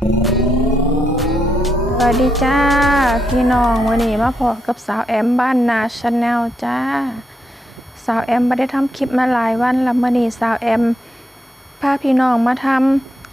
สวัสดีจ้า พี่น้องวันนี้มาพบกับสาวแอมบ้านนาชาแนลจ้า สาวแอมไม่ได้ทำคลิปมาหลายวันแล้วมื่อนี้สาวแอมพาพี่น้องมาท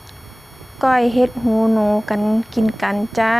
ำก้อยเฮ็ดหูหนูกันกินกันจ้า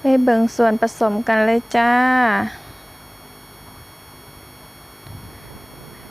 ไปเบิ่งส่วนผสมกันเลยจ้า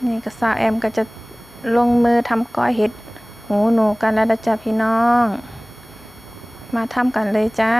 นี่ก็สาวแอมก็จะลงมือทำก้อยเห็ดหูหนูกันแล้วนะจ้าพี่น้อง มาทำกันเลยจ้า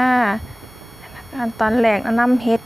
อันตอนแรกน้ำเห็ด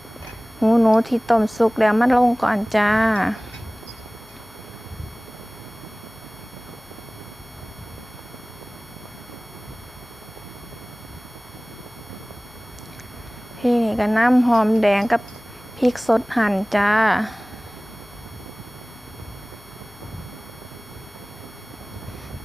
หูหนูที่ต้มสุกแล้วมันลงก่อนจ้าที่นี่ก็น้ำหอมแดงกับพริกสดหั่นจ้า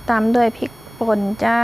ตามด้วยพริกป่นจ้า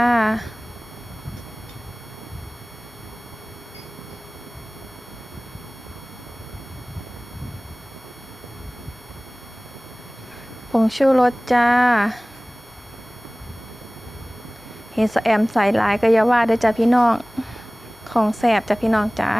ผงชูรสจ้า เห็นสแอมใส่หลายก็อย่าว่าด้อจ้าพี่น้อง ของแสบจ้ะพี่น้องจ้า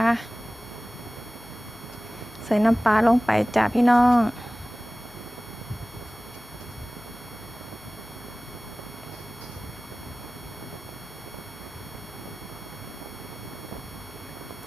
ใส่น้ำปลาลงไปจ้าพี่น้อง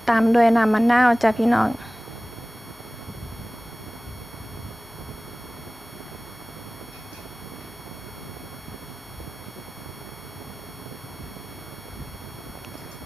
ตามด้วยน้ำมะนาวจ้ะพี่น้อง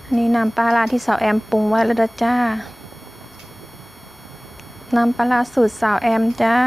อันนี้น้ำปลาร้าที่สาวแอมปรุงไว้แล้วเด้อจ้า น้ำปลาร้าสูตรสาวแอมจ้า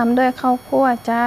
ตามด้วยข้าวคั่วจ้า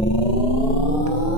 Música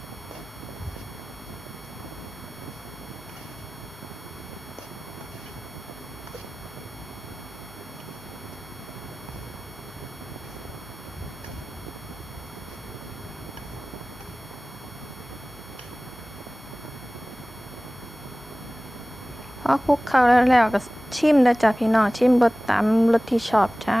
พอคลุกเข้าแล้วแล้วก็ชิมนะจ้ะพี่น้องชิมรสตามรสที่ชอบจ้า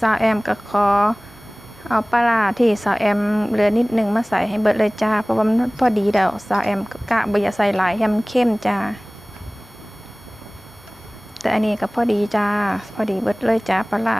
สาวแอมก็ขอเอาปลาที่สาวแอมเหลือนิดหนึ่งมาใส่ให้เบิดเลยจ้าเพราะว่ามันพอดีเดี๋ยวสาวแอมกะบ่อยาใส่หลายให้มันเข้มจ้าแต่อันนี้ก็พอดีจ้า พอดีเบิดเลยจ้าปลา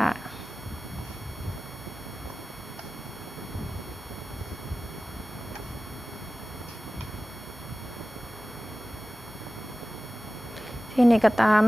ที่นี่ก็ตาม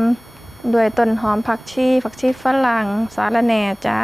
ด้วยต้นหอมผักชีผักชีฝรั่งสาระแหน่จ้า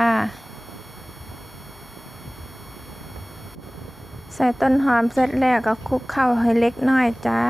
ใส่ต้นหอมเสร็จแล้วก็คลุกเข้าให้เล็กน้อยจ้า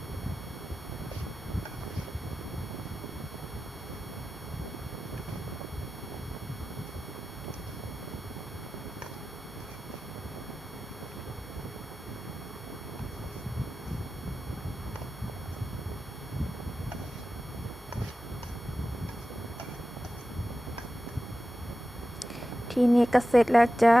ทีนี้ก็เสร็จแล้วจ้า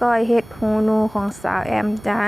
ก้อยเห็ดหูนูของสาวแอมจ้า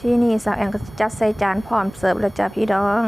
ที่นี่สาวแอมก็จะจัดใส่จานพร้อมเสิร์ฟแล้วจ้าพี่น้อง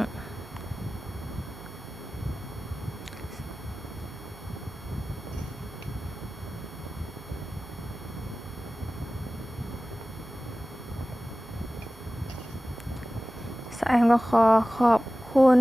แอมก็ขอขอบคุณ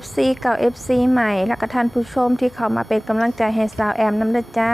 FC เก่า FC ใหม่ และก็ท่านผู้ชมที่เข้ามาเป็นกำลังใจให้สาวแอมน้ำเด้อจ้า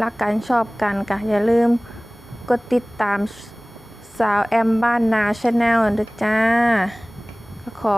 รักกันชอบกันกะอย่าลืมกดติดตามสาวแอมบ้านนาชาแนลเด้อจ้า ก็ขอ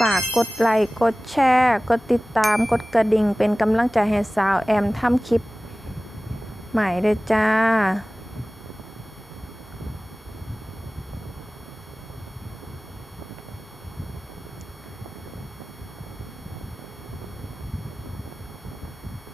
ฝากกดไลค์กดแชร์ กดติดตามกดกระดิ่งเป็นกำลังใจให้สาวแอมทำคลิปใหม่เด้อจ้า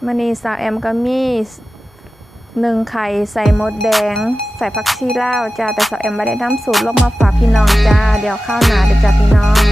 มันนีสาวแอมก็มีหนึ่งไข่ใส่มดแดง ใส่ผักชีลาวจ้าแต่สาวแอมไม่ได้นำสูตรลงมาฝากพี่น้องจ้า เดี๋ยวข้าวหนาเดี๋ยวจ้าพี่น้อง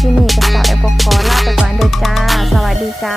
ที่นี่กับสาวแอมก็ขอลาไปก่อนเด้อจ้า สวัสดีจ้า